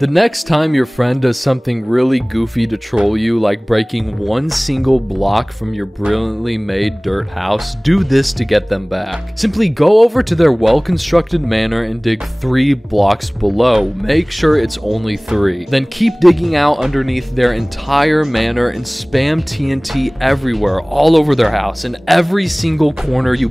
The next time your friend does something really goofy to troll you, like breaking one single block from your brilliantly made dirt house, do this to get them back. Simply go over to their well-constructed manor and dig three blocks below. Make sure it's only three. Then keep digging out underneath their entire manor and spam TNT everywhere, all over their house, in every single corner you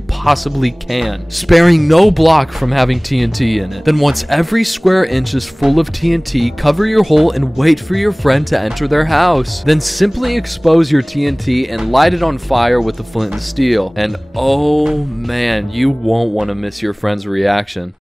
possibly can, sparing no block from having TNT in it. Then once every square inch is full of TNT, cover your hole and wait for your friend to enter their house. Then simply expose your TNT and light it on fire with the flint and steel. And oh man, you won't want to miss your friend's reaction.